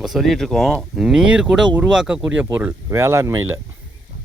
நம்ம சொல்லிகிட்ருக்கோம் நீர் கூட உருவாக்கக்கூடிய பொருள் வேளாண்மையில்.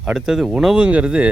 அடுத்தது உணவுங்கிறது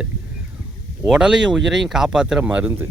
உடலையும் உயிரையும் காப்பாற்றுற மருந்து.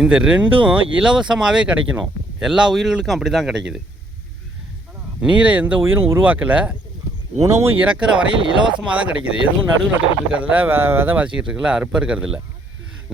இந்த ரெண்டும் இலவசமாகவே கிடைக்கணும். எல்லா உயிர்களுக்கும் அப்படி தான் கிடைக்கிது. நீரை எந்த உயிரும் உருவாக்கலை. உணவும் இறக்குற வரையில் இலவசமாக தான் கிடைக்கிது. எதுவும் நடுவு நட்டுக்கிட்டு இருக்கிறதுல விதை வாசிக்கிட்டு இருக்கல அறுப்ப இருக்கிறதில்ல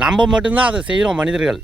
நம்ம மட்டும்தான் அதை செய்கிறோம் மனிதர்கள்.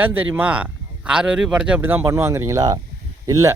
ஏன் தெரியுமா? ஆறு அறிவு படைச்சா அப்படி தான் பண்ணுவாங்கிறீங்களா? இல்லை.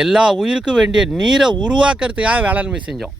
எல்லா உயிருக்கும் வேண்டிய நீரை உருவாக்குறதுக்காக வேளாண்மை செஞ்சோம்.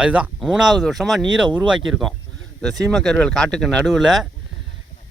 அதுதான். மூணாவது வருஷமாக நீரை உருவாக்கியிருக்கோம். இந்த சீமக்கருவேல் காட்டுக்கு நடுவில்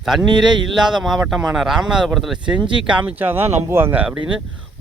தண்ணீரே இல்லாத மாவட்டமான ராமநாதபுரத்தில் செஞ்சு காமிச்சா தான் நம்புவாங்க அப்படின்னு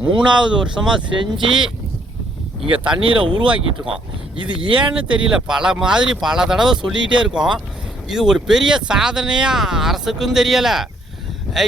மூணாவது வருஷமாக செஞ்சு இங்கே தண்ணீரை உருவாக்கிட்டு இருக்கோம் இது ஏன்னு தெரியல. பல மாதிரி பல தடவை சொல்லிக்கிட்டே இருக்கோம். இது ஒரு பெரிய சாதனையாக அரசுக்கும் தெரியலை.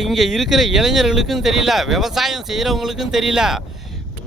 இங்கே இருக்கிற இளைஞர்களுக்கும் தெரியல. விவசாயம் செய்கிறவங்களுக்கும் தெரியல.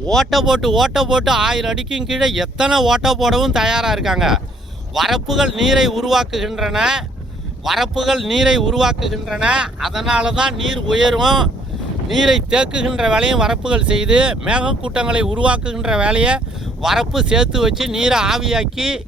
ஓட்டை போட்டு ஓட்டை போட்டு ஆயிரம் அடிக்கும் கீழே எத்தனை ஓட்டை போடவும் தயாராக இருக்காங்க? வரப்புகள் நீரை உருவாக்குகின்றன. வரப்புகள் நீரை உருவாக்குகின்றன. அதனால தான் நீர் உயரும். நீரை தேக்குகின்ற வேலையும் வரப்புகள் செய்து மேகக்கூட்டங்களை உருவாக்குகின்ற வேலையை வரப்பு சேர்த்து வச்சு நீரை ஆவியாக்கி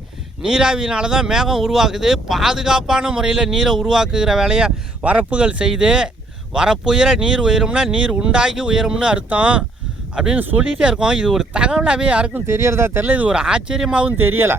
நீராவியினால தான் மேகம் உருவாக்குது பாதுகாப்பான முறையில் நீரை உருவாக்குகிற வேலையை வரப்புகள் செய்து வரப்புயர நீர் உயரும்னா நீர் உண்டாகி உயரும்னு அர்த்தம். அப்படின்னு சொல்லிகிட்டே இருக்கோம். இது ஒரு தகவலாகவே யாருக்கும் தெரியறதா தெரில இது ஒரு ஆச்சரியமாகவும் தெரியலை.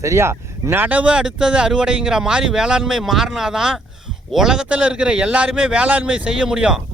சரியா? நடவு அடுத்தது அறுவடைங்கிற மாதிரி வேளாண்மை மாறினாதான் உலகத்தில் இருக்கிற எல்லாருமே வேளாண்மை செய்ய முடியும்.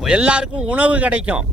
எல்லாருக்கும் உணவு கிடைக்கும்.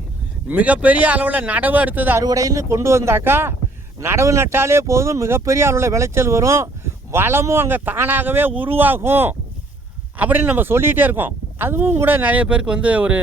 மிகப்பெரிய அளவில் நடவு அடுத்தது அறுவடைன்னு கொண்டு வந்தாக்கா நடவு நட்டாலே போதும். மிகப்பெரிய அளவில் விளைச்சல் வரும். வளமும் அங்கே தானாகவே உருவாகும். அப்படின்னு நம்ம சொல்லிகிட்டே இருக்கோம். அதுவும் கூட நிறைய பேருக்கு வந்து ஒரு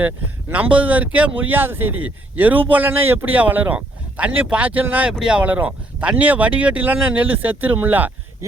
நம்புவதற்கே முடியாத செய்தி. எரு போலன்னா எப்படியா வளரும்? தண்ணி பாய்ச்சல்னா எப்படியா வளரும்? தண்ணியை வடிகட்டிலன்னா நெல் செத்துருமில்ல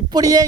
இப்படியே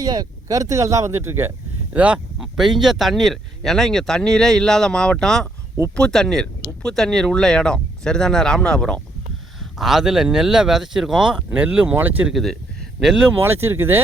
கருத்துக்கள் தான் வந்துட்டுருக்கு. இதோ பெஞ்ச தண்ணீர். ஏன்னா இங்கே தண்ணீரே இல்லாத மாவட்டம் உப்பு தண்ணீர். உப்பு தண்ணீர் உள்ள இடம். சரிதானே ராமநாதபுரம். அதில் நெல்லை விதைச்சிருக்கோம். நெல் முளைச்சிருக்குது. நெல் முளைச்சிருக்குது.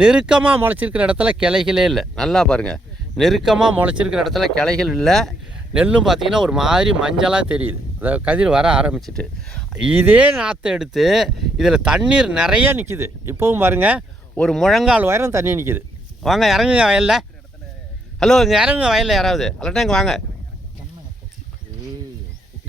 நெருக்கமாக முளைச்சிருக்கிற இடத்துல கிளைகளே இல்லை. நல்லா பாருங்கள் நெருக்கமாக முளைச்சிருக்கிற இடத்துல கிளைகள் இல்லை. நெல்லும் பார்த்தீங்கன்னா ஒரு மாதிரி மஞ்சளாக தெரியுது. அந்த கதிர் வர ஆரம்பிச்சிட்டு. இதே நாற்றை எடுத்து இதில் தண்ணீர் நிறைய நிற்கிது இப்போவும் பாருங்கள் ஒரு முழங்கால் உயரம் தண்ணி நிற்கிது வாங்க இறங்குங்க வயலில். ஹலோ இங்கே இறங்குங்க வயலில் யாராவது. அல்லட்டா இங்கே வாங்க.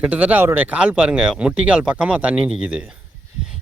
கிட்டத்தட்ட அவருடைய கால் பாருங்கள் முட்டிக்கால் பக்கமாக தண்ணி நிற்கிது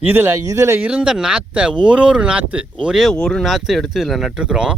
இதில் இதில் இருந்த நாற்றை ஒரு ஒரு நாற்று ஒரே ஒரு நாற்று எடுத்து இதில் நட்டுருக்குறோம்.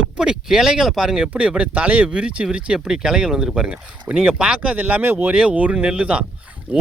எப்படி கிளைகளை பாருங்கள் எப்படி எப்படி தலையை விரித்து விரித்து எப்படி கிளைகள் வந்துருக்கு பாருங்கள் நீங்கள் பார்க்கறது எல்லாமே ஒரே ஒரு நெல் தான்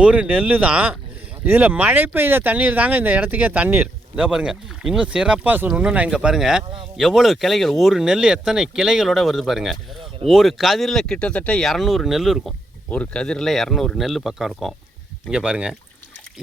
ஒரு நெல் தான் இதில் மழை பெய்த தண்ணீர் தாங்க இந்த இடத்துக்கே தண்ணீர். இதை பாருங்கள் இன்னும் சிறப்பாக சொல்லணும்னா நான் இங்கே பாருங்கள் எவ்வளோ கிளைகள் ஒரு நெல் எத்தனை கிளைகளோட வருது பாருங்கள் ஒரு கதிரில் கிட்டத்தட்ட இரநூறு நெல் இருக்கும். ஒரு கதிரில் இரநூறு நெல் பக்கம் இருக்கும். இங்கே பாருங்கள்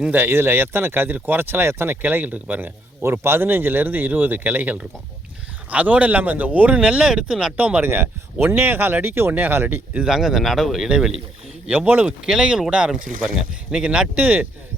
இந்த இதில் எத்தனை கதிர் குறைச்சலாக எத்தனை கிளைகள் இருக்குது பாருங்கள் ஒரு பதினஞ்சுலேருந்து இருபது கிளைகள் இருக்கும். அதோடு இல்லாமல் இந்த ஒரு நெல்லை எடுத்து நட்டோம் பாருங்கள் ஒன்னே கால் அடிக்கு ஒன்னே கால் அடி. இதுதாங்க இந்த நடவு இடைவெளி. எவ்வளவு கிளைகள் விட ஆரம்பிச்சிருக்கு பாருங்கள் இன்றைக்கி நட்டு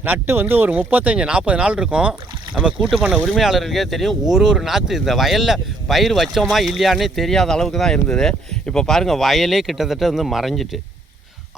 நட்டு வந்து ஒரு முப்பத்தஞ்சு நாற்பது நாள் இருக்கும். நம்ம கூட்டு பண்ண உரிமையாளருக்கே தெரியும். ஒரு ஒரு நாற்று இந்த வயலில் பயிர் வச்சோமா இல்லையானே தெரியாத அளவுக்கு தான் இருந்தது. இப்போ பாருங்கள் வயலே கிட்டத்தட்ட வந்து மறைஞ்சிட்டு.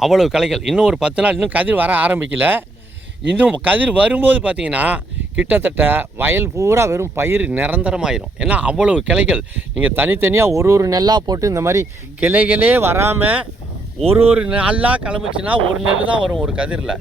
அவ்வளவு கிளைகள். இன்னும் ஒரு பத்து நாள் இன்னும் கதிர் வர ஆரம்பிக்கலை. இன்னும் கதிர் வரும்போது பார்த்தீங்கன்னா கிட்டத்தட்ட வயல் பூரா வெறும் பயிர் நிரந்தரமாயிரும். ஏன்னா அவ்வளவு கிளைகள். நீங்கள் தனித்தனியாக ஒரு ஒரு நெல்லாக போட்டு இந்த மாதிரி கிளைகளே வராமல் ஒரு ஒரு நாளாக கிளம்புச்சுன்னா ஒரு நெல் தான் வரும் ஒரு கதிரில்.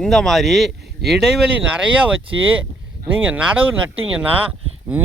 இந்த மாதிரி இடைவெளி நிறையா வச்சு நீங்கள் நடவு நட்டிங்கன்னா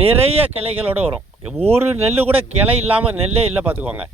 நிறைய கிளைகளோடு வரும். ஒரு நெல் கூட கிளை இல்லாமல் நெல்லே இல்லை பார்த்துக்கோங்க.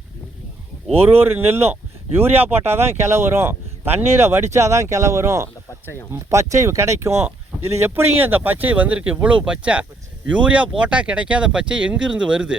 ஒரு ஒரு நெல்லும். யூரியா போட்டால் தான் கிளை வரும். தண்ணீரை வடித்தா தான் கிளை வரும். பச்சை கிடைக்கும். இது எப்படிங்க இந்த பச்சை வந்திருக்கு? இவ்வளவு பச்சை. யூரியா போட்டால் கிடைக்காத பச்சை எங்கேருந்து வருது?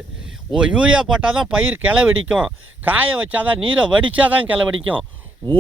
ஓ யூரியா போட்டால் தான் பயிர் கிளை வெடிக்கும் காய வச்சாதான் நீரை வடித்தா தான் கிளை வெடிக்கும்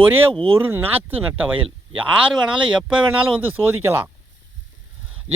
ஒரே ஒரு நாற்று நட்ட வயல். யார் வேணாலும் எப்போ வேணாலும் வந்து சோதிக்கலாம்.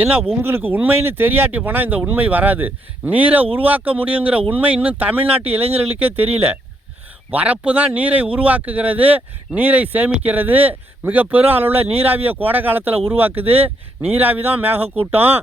ஏன்னா உங்களுக்கு உண்மைன்னு தெரியாட்டி போனால் இந்த உண்மை வராது. நீரை உருவாக்க முடியுங்கிற உண்மை இன்னும் தமிழ்நாட்டு இளைஞர்களுக்கே தெரியல. வரப்பு தான் நீரை உருவாக்குகிறது நீரை சேமிக்கிறது. மிக பெரும் அளவில் நீராவியை கோடை காலத்தில் உருவாக்குது. நீராவி தான் மேகக்கூட்டம்.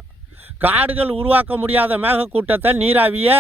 காடுகள் உருவாக்க முடியாத மேகக்கூட்டத்தை நீராவியை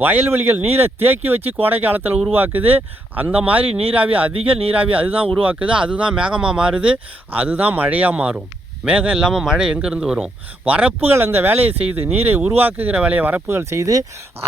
வயல்வெளிகள் நீரை தேக்கி வச்சு கோடை காலத்தில் உருவாக்குது. அந்த மாதிரி நீராவி அதிக நீராவி அதுதான் உருவாக்குது. அதுதான் மேகமாக மாறுது. அதுதான் மழையாக மாறும். மேகம் இல்லாமல் மழை எங்கேருந்து வரும்? வரப்புகள் அந்த வேலையை செய்து நீரை உருவாக்குகிற வேலையை வரப்புகள் செய்து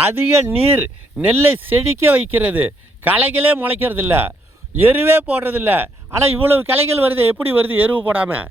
அதிக நீர் நெல்லை செழிக்க வைக்கிறது. களைகளே முளைக்கிறதில்ல. எருவே போடுறதில்ல. ஆனால் இவ்வளவு கிளைகள் வருது எப்படி வருது எருவு போடாமல்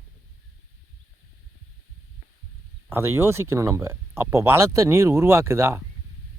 அதை யோசிக்கணும் நம்ம. அப்போ வளத்தை நீர் உருவாக்குதா?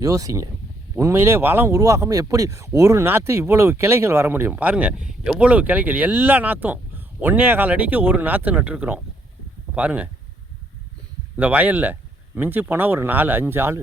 யோசிங்க. உண்மையிலே வளம் உருவாகாமல் எப்படி ஒரு நாற்று இவ்வளவு கிளைகள் வர முடியும்? பாருங்கள் எவ்வளவு கிளைகள்? எல்லா நாற்றும் ஒன்றே கால் அடிக்கு ஒரு நாற்று நட்டுருக்குறோம். பாருங்கள் இந்த வயலில் மிஞ்சி போனால் ஒரு நாலு அஞ்சு ஆள்.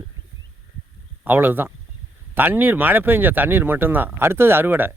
அவ்வளவுதான். தண்ணீர் மழை பெஞ்ச தண்ணீர் மட்டும்தான். அடுத்தது அறுவடை.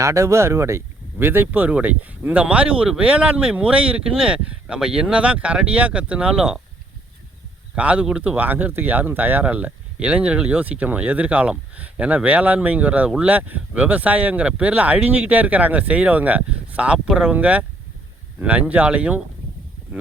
நடவு அறுவடை விதைப்பு அறுவடை. இந்த மாதிரி ஒரு வேளாண்மை முறை இருக்குன்னு நம்ம என்ன தான் கரடியாக கற்றுனாலும் காது கொடுத்து வாங்குறதுக்கு யாரும் தயாராக இல்லை. இளைஞர்கள் யோசிக்கணும் எதிர்காலம். ஏன்னா வேளாண்மைங்கிற உள்ள விவசாயங்கிற பேரில் அழிஞ்சிக்கிட்டே இருக்கிறாங்க செய்கிறவங்க சாப்பிட்றவங்க நஞ்சாலையும்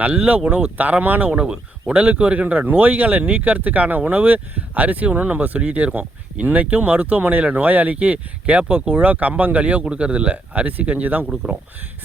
நல்ல உணவு தரமான உணவு. உடலுக்கு வருகின்ற நோய்களை நீக்கிறதுக்கான உணவு அரிசி உணவு நம்ம சொல்லிக்கிட்டே இருக்கோம். இன்றைக்கும் மருத்துவமனையில் நோயாளிக்கு கேப்பக்கூழோ கம்பங்களியோ கொடுக்கறதில்ல. அரிசி கஞ்சி தான் கொடுக்குறோம்.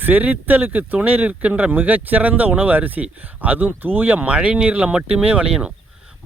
செரித்தலுக்கு துணை இருக்கின்ற மிகச்சிறந்த உணவு அரிசி. அதுவும் தூய மழை நீரில் மட்டுமே விளையணும்.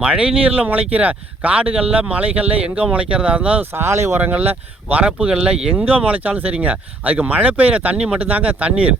மழை நீரில் முளைக்கிற காடுகளில் மலைகளில் எங்கே முளைக்கிறதா இருந்தாலும் சாலை ஓரங்களில் வரப்புகளில் எங்கே முளைச்சாலும் சரிங்க. அதுக்கு மழை பெய்கிற தண்ணி மட்டும்தாங்க தண்ணீர்.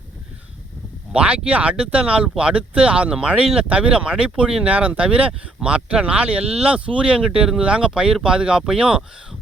பாக்கி அடுத்த நாள் அடுத்து அந்த மழையில் தவிர மழை பொழியும் நேரம் தவிர மற்ற நாள் எல்லாம் சூரியன்கிட்ட இருந்து தாங்க பயிர் பாதுகாப்பையும்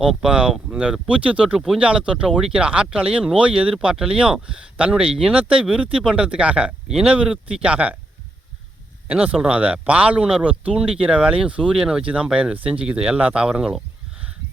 இப்போ இந்த பூச்சி தொற்று பூஞ்சால தொற்றை ஒழிக்கிற ஆற்றலையும் நோய் எதிர்ப்பாற்றலையும் தன்னுடைய இனத்தை விருத்தி பண்ணுறதுக்காக இன விருத்திக்காக என்ன சொல்கிறோம் அதை? பால் உணர்வை தூண்டிக்கிற வேலையும் சூரியனை வச்சு தான் பயன் செஞ்சுக்குது எல்லா தாவரங்களும்.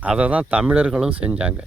அதை தான் தமிழர்களும் செஞ்சாங்க.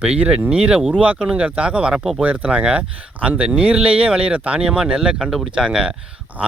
பெய்கிற நீரை உருவாக்கணுங்கிறதுக்காக வரப்போ போயிருத்துனாங்க. அந்த நீர்லேயே விளையிற தானியமாக நெல்லை கண்டுபிடிச்சாங்க.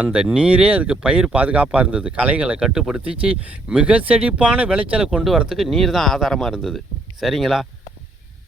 அந்த நீரே அதுக்கு பயிர் பாதுகாப்பாக இருந்தது. களைகளை கட்டுப்படுத்திச்சு. மிக செழிப்பான விளைச்சலை கொண்டு வரத்துக்கு நீர் தான் ஆதாரமாக இருந்தது. சரிங்களா?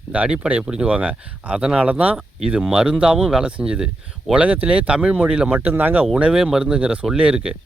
இந்த அடிப்படையை புரிஞ்சுக்கோங்க. அதனால தான் இது மருந்தாகவும் வேலை செஞ்சுது. உலகத்திலே தமிழ் மொழியில் மட்டும்தாங்க உணவே மருந்துங்கிற சொல்லே இருக்குது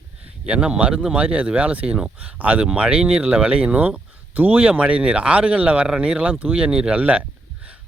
ஏன்னா மருந்து மாதிரி அது வேலை செய்யணும். அது மழை நீரில் விளையணும். தூய மழை நீர் ஆறுகளில் வர்ற நீரெல்லாம் தூய நீர் அல்ல.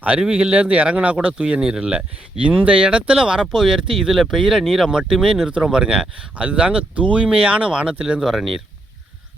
அருவிகள்லேருந்து இறங்கினா கூட தூய நீர் இல்லை. இந்த இடத்துல வரப்போ உயர்த்தி இதில் பெய்கிற நீரை மட்டுமே நிறுத்துகிறோம் பாருங்கள் அதுதாங்க தூய்மையான வானத்திலேருந்து வர நீர்.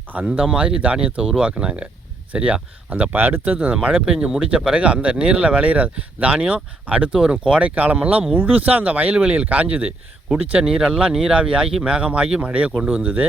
அந்த மாதிரி தானியத்தை உருவாக்குனாங்க. சரியா? அந்த ப அடுத்தது அந்த மழை பெஞ்சு முடித்த பிறகு அந்த நீரில் விளையிற தானியம் அடுத்து வரும் கோடை காலமெல்லாம் முழுசாக அந்த வயல்வெளியில் காஞ்சுது. குடித்த நீரெல்லாம் நீராவியாகி மேகமாகி மழையை கொண்டு வந்தது.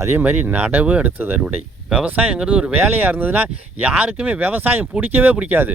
அதே மாதிரி நடவு அடுத்தது அறுவடை. விவசாயங்கிறது ஒரு வேலையாக இருந்ததுன்னா யாருக்குமே விவசாயம் பிடிக்கவே பிடிக்காது.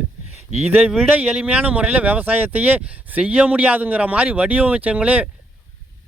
இதை விட எளிமையான முறையில் விவசாயத்தையே செய்ய முடியாதுங்கிற மாதிரி வடிவமைச்சவங்களே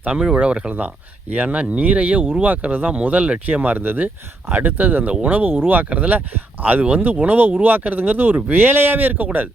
தமிழ் உழவர்கள் தான். ஏன்னா நீரையே உருவாக்குறது தான் முதல் லட்சியமாக இருந்தது. அடுத்தது அந்த உணவை உருவாக்குறதுல அது வந்து உணவை உருவாக்குறதுங்கிறது ஒரு வேலையாகவே இருக்கக்கூடாது.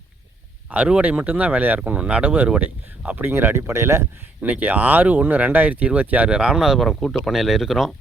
அறுவடை மட்டும்தான் வேலையாக இருக்கணும். நடவு அறுவடை அப்படிங்கிற அடிப்படையில் இன்றைக்கி ஆறு ஒன்று ரெண்டாயிரத்தி இருபத்தி ஆறு ராமநாதபுரம் கூட்டு பண்ணையில் இருக்கிறோம்.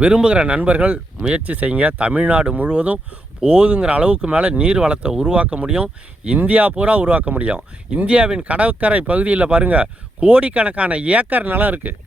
விரும்புகிற நண்பர்கள் முயற்சி செய்யுங்க. தமிழ்நாடு முழுவதும் போதுங்கிற அளவுக்கு மேலே நீர் வளத்தை உருவாக்க முடியும். இந்தியா பூரா உருவாக்க முடியும். இந்தியாவின் கடற்கரை பகுதியில் பாருங்கள் கோடிக்கணக்கான ஏக்கர் நிலம் இருக்குது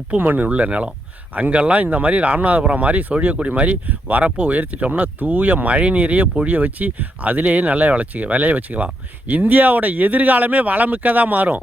உப்பு மண் உள்ள நிலம். அங்கெல்லாம் இந்த மாதிரி ராமநாதபுரம் மாதிரி சொழியக்குடி மாதிரி வரப்போ உயர்த்திட்டோம்னா தூய மழை நீரையே பொழிய வச்சு அதிலேயே நல்லா விளைச்சி விளைய வச்சுக்கலாம். இந்தியாவோட எதிர்காலமே வளமிக்கதாக மாறும்.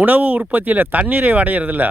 உணவு உற்பத்தியில் தண்ணீரை அடையிறதில்ல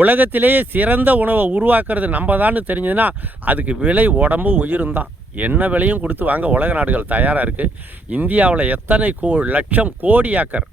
உலகத்திலேயே சிறந்த உணவை உருவாக்குறது நம்ம தான் தெரிஞ்சதுன்னா அதுக்கு விலை உடம்பும் உயிரும் தான். என்ன விலையும் கொடுத்து வாங்க உலக நாடுகள் தயாராக இருக்குது இந்தியாவில் எத்தனை கோ லட்சம் கோடி ஏக்கர்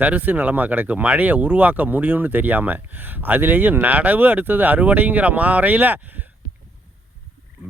தரிசு நிலமாக கிடக்கு. மழையை உருவாக்க முடியும்னு தெரியாமல் அதுலேயும் நடவு அடுத்தது அறுவடைங்கிற மாறையில்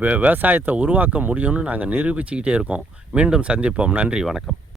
விவசாயத்தை உருவாக்க முடியும்னு நாங்கள் நிரூபிச்சுக்கிட்டே இருக்கோம். மீண்டும் சந்திப்போம். நன்றி வணக்கம்.